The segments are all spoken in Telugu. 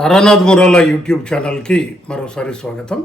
తారానాథ్ మురాల యూట్యూబ్ ఛానల్కి మరోసారి స్వాగతం.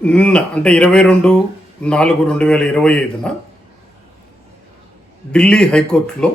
నిన్న అంటే ఇరవై రెండు నాలుగు రెండు వేల ఇరవై ఐదున ఢిల్లీ హైకోర్టులో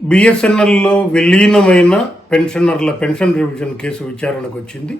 బిఎస్ఎన్ఎల్లో విలీనమైన పెన్షనర్ల పెన్షన్ రివిజన్ కేసు విచారణకు వచ్చింది.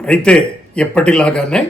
అయితే ఎప్పటిలాగానే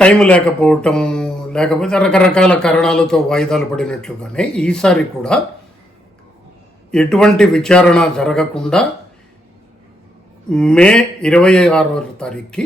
టైం లేకపోవటం లేకపోతే రకరకాల కారణాలతో వాయిదాలు పడినట్లుగానే ఈసారి కూడా ఎటువంటి విచారణ జరగకుండా మే ఇరవై ఆరో తారీఖుకి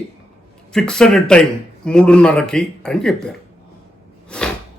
ఫిక్స్డ్ టైం మూడున్నరకి అని చెప్పారు.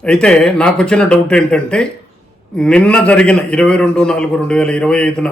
అయితే నాకు వచ్చిన డౌట్ ఏంటంటే నిన్న జరిగిన ఇరవై రెండు నాలుగు రెండు వేల ఇరవై ఐదున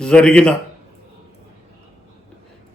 జరిగిన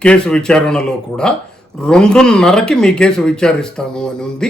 కేసు విచారణలో కూడా రెండున్నరకి మీ కేసు విచారిస్తాము అని ఉంది.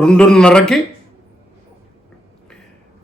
రెండున్నరకి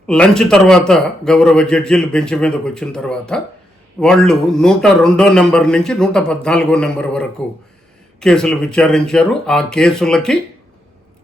లంచ్ తర్వాత గౌరవ జడ్జీలు బెంచ్ మీదకి వచ్చిన తర్వాత వాళ్ళు నూట రెండో నెంబర్ నుంచి నూట పద్నాలుగో నెంబర్ వరకు కేసులు విచారించారు. ఆ కేసులకి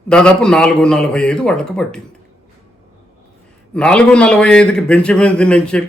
దాదాపు నాలుగు నలభై ఐదు వాళ్ళకి పట్టింది. నాలుగు నలభై ఐదుకి బెంచ్ మీద నుంచి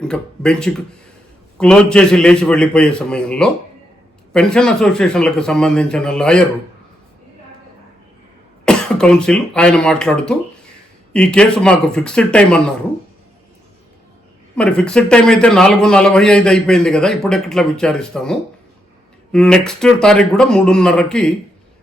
ఇంకా బెంచ్ క్లోజ్ చేసి లేచి వెళ్ళిపోయే సమయంలో పెన్షన్ అసోసియేషన్లకు సంబంధించిన లాయరు కౌన్సిల్ ఆయన మాట్లాడుతూ ఈ కేసు మాకు ఫిక్స్డ్ టైం అన్నారు. మరి ఫిక్స్డ్ టైం అయితే నాలుగు నలభై ఐదు అయిపోయింది కదా ఇప్పుడు ఎట్లా విచారిస్తాము? నెక్స్ట్ తారీఖు కూడా మూడున్నరకి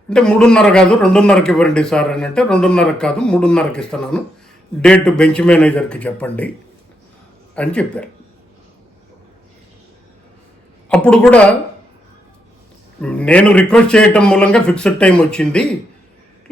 అంటే మూడున్నర కాదు రెండున్నరకి ఇవ్వండి సార్ అని అంటే రెండున్నరకు కాదు మూడున్నరకి ఇస్తున్నాను. డేట్ బెంచ్ మేనేజర్కి చెప్పండి అని చెప్పారు. అప్పుడు కూడా నేను రిక్వెస్ట్ చేయటం మూలంగా ఫిక్స్డ్ టైం వచ్చింది.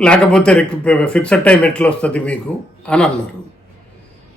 లేకపోతే ఫిక్స్డ్ టైం ఎట్లా వస్తుంది మీకు? అని అన్నారు.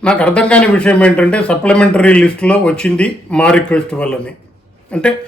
నాకు అర్థం కాని విషయం ఏంటంటే సప్లిమెంటరీ లిస్టులో వచ్చింది మా రిక్వెస్ట్ వల్లని. అంటే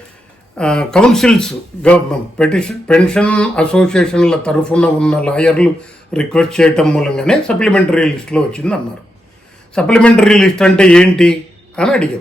కౌన్సిల్స్ గవర్నమెంట్ పెటిషన్ పెన్షన్ అసోసియేషన్ల తరఫున ఉన్న లాయర్లు రిక్వెస్ట్ చేయటం మూలంగానే సప్లిమెంటరీ లిస్టులో వచ్చింది అన్నారు సప్లిమెంటరీ లిస్ట్ అంటే ఏంటి? అని అడిగాం.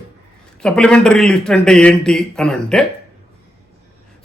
సప్లిమెంటరీ లిస్ట్ అంటే ఏంటి? అని అంటే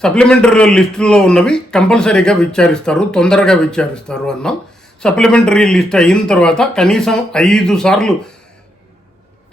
సప్లిమెంటరీ లిస్టులో ఉన్నవి కంపల్సరీగా విచారిస్తారు తొందరగా విచారిస్తారు అన్నాం. సప్లిమెంటరీ లిస్ట్ అయిన తర్వాత కనీసం ఐదు సార్లు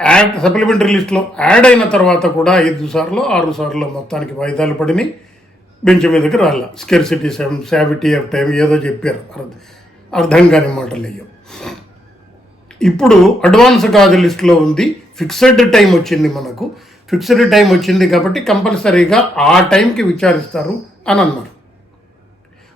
యాడ్ సప్లిమెంటరీ లిస్ట్లో యాడ్ అయిన తర్వాత కూడా ఐదు సార్లు ఆరు సార్లు మొత్తానికి వాయిదాలు పడినాయి. బెంచ్ మీదకి రాల. స్కెర్సిటీ శావిటీ ఆఫ్ టైం ఏదో చెప్పారు. అర్థం కాని మాటలు అయ్యో ఇప్పుడు అడ్వాన్స్ కాదు లిస్టులో ఉంది. ఫిక్స్డ్ టైం వచ్చింది మనకు. ఫిక్స్డ్ టైం వచ్చింది కాబట్టి కంపల్సరీగా ఆ టైంకి విచారిస్తారు అని అన్నారు.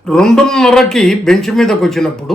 రెండున్నరకి బెంచ్ మీదకి వచ్చినప్పుడు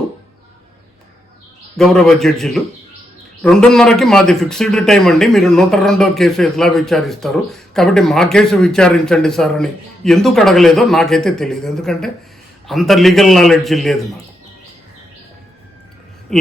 గౌరవ జడ్జిలు రెండున్నరకి మాది ఫిక్స్డ్ టైం అండి మీరు నూట రెండో కేసు ఎట్లా విచారిస్తారు? కాబట్టి మా కేసు విచారించండి సార్ అని ఎందుకు అడగలేదో నాకైతే తెలియదు. ఎందుకంటే అంత లీగల్ నాలెడ్జ్ లేదు నాకు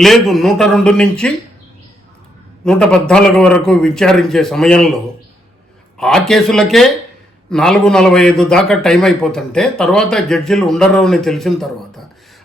లేదు నూట రెండు నుంచి నూట పద్నాలుగు వరకు విచారించే సమయంలో ఆ కేసులకే నాలుగు నలభై ఐదు దాకా టైం అయిపోతుంటే తర్వాత జడ్జిలు ఉండరు అని తెలిసిన తర్వాత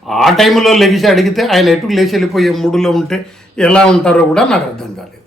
ఆ టైంలో లెగిసి అడిగితే ఆయన ఎటు లేచి వెళ్ళిపోయే మూడులో ఉంటే ఎలా ఉంటారో కూడా నాకు అర్థం కాలేదు.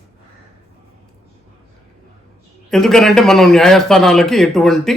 ఎందుకనంటే మనం న్యాయస్థానాలకి ఎటువంటి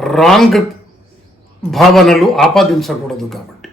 రాంగ్ భావనలు ఆపాదించకూడదు కాబట్టి.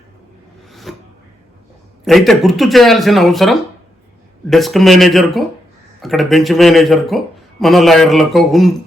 అయితే గుర్తు చేయాల్సిన అవసరం డెస్క్ మేనేజర్కో అక్కడ బెంచ్ మేనేజర్కో మన లాయర్లకు ఉన్-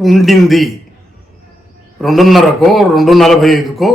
ఉండింది. రెండున్నరకో రెండు నలభై ఐదుకో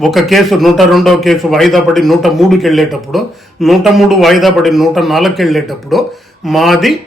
ఒక కేసు నూట రెండో కేసు వాయిదా పడి నూట మూడుకి వెళ్ళేటప్పుడు నూట మూడు వాయిదా పడి నూట నాలుగుకి వెళ్ళేటప్పుడు మాది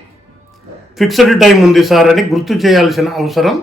ఫిక్స్డ్ టైం ఉంది సార్ అని గుర్తు చేయాల్సిన అవసరం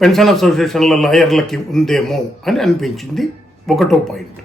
పెన్షన్ అసోసియేషన్ల లాయర్లకి ఉందేమో అని అనిపించింది ఒకటో పాయింట్.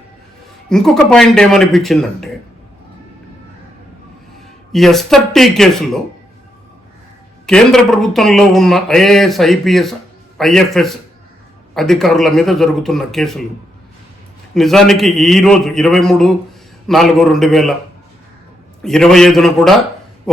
ఇంకొక పాయింట్ ఏమనిపించిందంటే ఎస్ థర్టీ కేసులో కేంద్ర ప్రభుత్వంలో ఉన్న ఐఏఎస్ ఐపీఎస్ ఐఎఫ్ఎస్ అధికారుల మీద జరుగుతున్న కేసులు. నిజానికి ఈరోజు ఇరవై మూడు నాలుగు రెండు వేల ఇరవై ఐదున కూడా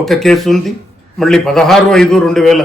ఒక కేసు ఉంది. మళ్ళీ పదహారు ఐదు రెండు వేల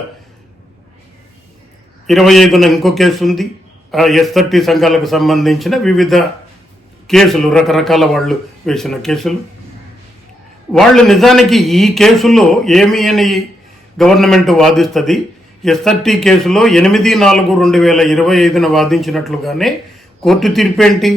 ఇరవై ఐదున ఇంకో కేసు ఉంది. ఆ ఎస్ థర్టీ సంఘాలకు సంబంధించిన వివిధ కేసులు రకరకాల వాళ్ళు వేసిన కేసులు. వాళ్ళు నిజానికి ఈ కేసులో ఏమి అని గవర్నమెంట్ వాదిస్తుంది. ఎస్ఆర్టీ కేసులో ఎనిమిది నాలుగు రెండు వేల ఇరవై ఐదున వాదించినట్లుగానే కోర్టు తీర్పేంటి?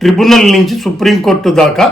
ట్రిబ్యునల్ నుంచి సుప్రీంకోర్టు దాకా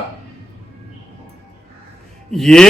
ఏ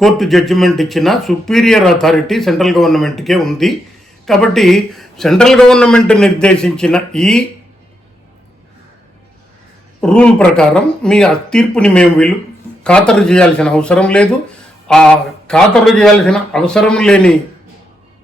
కోర్టు జడ్జిమెంట్ ఇచ్చినా సుపీరియర్ అథారిటీ సెంట్రల్ గవర్నమెంట్కే ఉంది. కాబట్టి సెంట్రల్ గవర్నమెంట్ నిర్దేశించిన ఈ రూల్ ప్రకారం మీ ఆ తీర్పుని మేము వీళ్ళు ఖాతరు చేయాల్సిన అవసరం లేదు. ఆ ఖాతరు చేయాల్సిన అవసరం లేని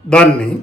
దాన్ని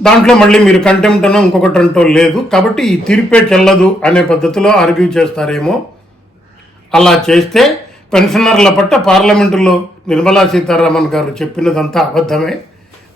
దాంట్లో మళ్ళీ మీరు కంటెంప్ట్ అనో ఇంకొకటి అంటో లేదు. కాబట్టి ఈ తీర్పే చెల్లదు అనే పద్ధతిలో ఆర్గ్యూ చేస్తారేమో. అలా చేస్తే పెన్షనర్ల పట్ల పార్లమెంటులో నిర్మలా సీతారామన్ గారు చెప్పినదంతా అబద్ధమే.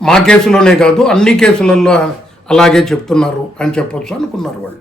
మా కేసులోనే కాదు అన్ని కేసులలో అలాగే చెప్తున్నారు అని చెప్పొచ్చు అనుకున్నారు వాళ్ళు.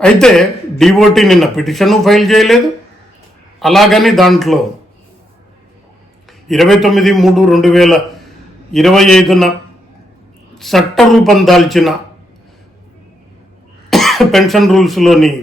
అయితే డిఓటీ నిన్న పిటిషన్ ఫైల్ చేయలేదు. అలాగని దాంట్లో ఇరవై తొమ్మిది మూడు రెండు వేల ఇరవై ఐదున చట్టరూపం దాల్చిన పెన్షన్ రూల్స్లోని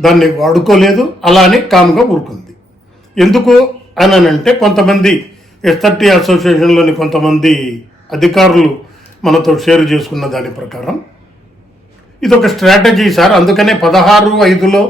దాన్ని వాడుకోలేదు అలానే కామ్గా ఊరుకుంది. ఎందుకు అని అంటే కొంతమంది ఎస్ఆర్టీ అసోసియేషన్లోని కొంతమంది అధికారులు మనతో షేర్ చేసుకున్న దాని ప్రకారం. ఇది ఒక స్ట్రాటజీ సార్ అందుకనే పదహారు ఐదులో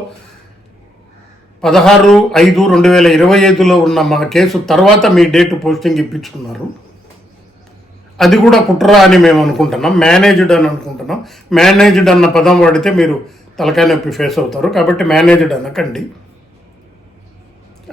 పదహారు ఐదు రెండు వేల ఇరవై ఐదులో ఉన్న మా కేసు తర్వాత మీ డేట్ పోస్టింగ్ ఇప్పించుకున్నారు. అది కూడా కుట్ర అని మేము అనుకుంటున్నాం. మేనేజ్డ్ అని అనుకుంటున్నాం. మేనేజ్డ్ అన్న పదం వాడితే మీరు తలకాయ నొప్పి ఫేస్ అవుతారు. కాబట్టి మేనేజ్డ్ అనకండి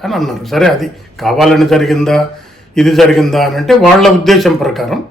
అని అన్నారు. సరే అది కావాలని జరిగిందా? ఇది జరిగిందా అని అంటే వాళ్ళ ఉద్దేశం ప్రకారం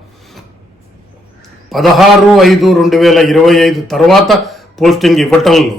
పదహారు ఐదు రెండు వేల ఇరవై ఐదు తర్వాత పోస్టింగ్ ఇవ్వటంలో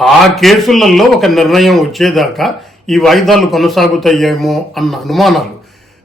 ఆ కేసులలో ఒక నిర్ణయం వచ్చేదాకా ఈ వాయిదాలు కొనసాగుతాయేమో అన్న అనుమానాలు.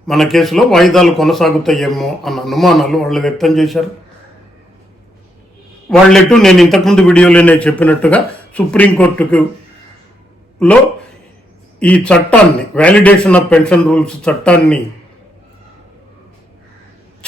మన కేసులో వాయిదాలు కొనసాగుతాయేమో అన్న అనుమానాలు వాళ్ళు వ్యక్తం చేశారు. వాళ్ళెటు నేను ఇంతకుముందు వీడియోలోనే చెప్పినట్టుగా సుప్రీంకోర్టుకు లో ఈ చట్టాన్ని వ్యాలిడేషన్ ఆఫ్ పెన్షన్ రూల్స్ చట్టాన్ని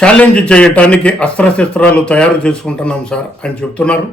ఛాలెంజ్ చేయటానికి అస్త్రశస్త్రాలు తయారు చేసుకుంటున్నాం సార్ అని చెప్తున్నారు.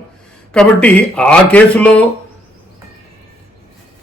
కాబట్టి ఆ కేసులో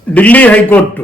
ఢిల్లీ హైకోర్టు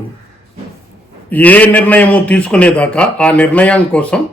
ఏ నిర్ణయము తీసుకునేదాకా ఆ నిర్ణయం కోసం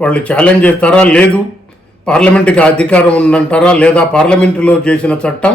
వాళ్ళు ఛాలెంజ్ చేస్తారా? లేదు. పార్లమెంటుకి అధికారం ఉందంటారా? లేదా పార్లమెంటులో చేసిన చట్టం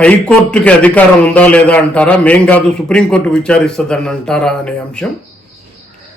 హైకోర్టుకి అధికారం ఉందా లేదా అంటారా? మేం కాదు సుప్రీంకోర్టు విచారిస్తుందని అంటారా అనే అంశం.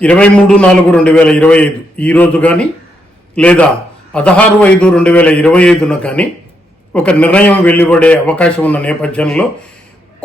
ఇరవై మూడు నాలుగు రెండు వేల ఇరవై ఐదు ఈరోజు కానీ లేదా పదహారు ఐదు రెండు వేల ఇరవై ఐదున కానీ ఒక నిర్ణయం వెలువడే అవకాశం ఉన్న నేపథ్యంలో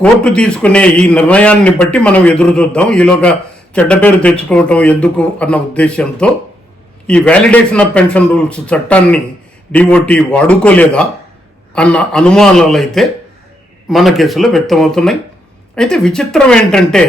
కోర్టు తీసుకునే ఈ నిర్ణయాన్ని బట్టి మనం ఎదురు చూద్దాం. ఈలోగా చెడ్డ పేరు తెచ్చుకోవటం ఎందుకు అన్న ఉద్దేశంతో ఈ వ్యాలిడేషన్ ఆఫ్ పెన్షన్ రూల్స్ చట్టాన్ని డిఓటీ వాడుకోలేదా అన్న అనుమానాలు అయితే మన కేసులో వ్యక్తమవుతున్నాయి. అయితే విచిత్రం ఏంటంటే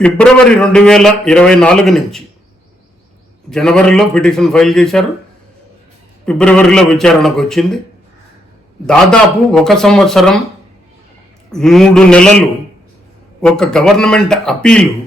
ఫిబ్రవరి రెండు వేల ఇరవై నాలుగు నుంచి జనవరిలో పిటిషన్ ఫైల్ చేశారు. ఫిబ్రవరిలో విచారణకు వచ్చింది. దాదాపు ఒక సంవత్సరం మూడు నెలలు ఒక గవర్నమెంట్ అపీలు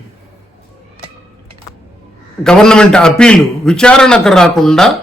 గవర్నమెంట్ అపీలు విచారణకు రాకుండా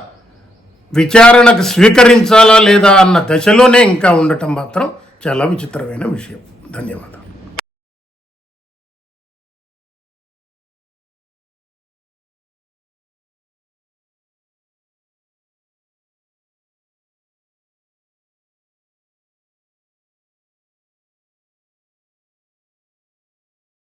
విచారణకు స్వీకరించాలా లేదా అన్న దశలోనే ఇంకా ఉండటం మాత్రం చాలా విచిత్రమైన విషయం. ధన్యవాదాలు.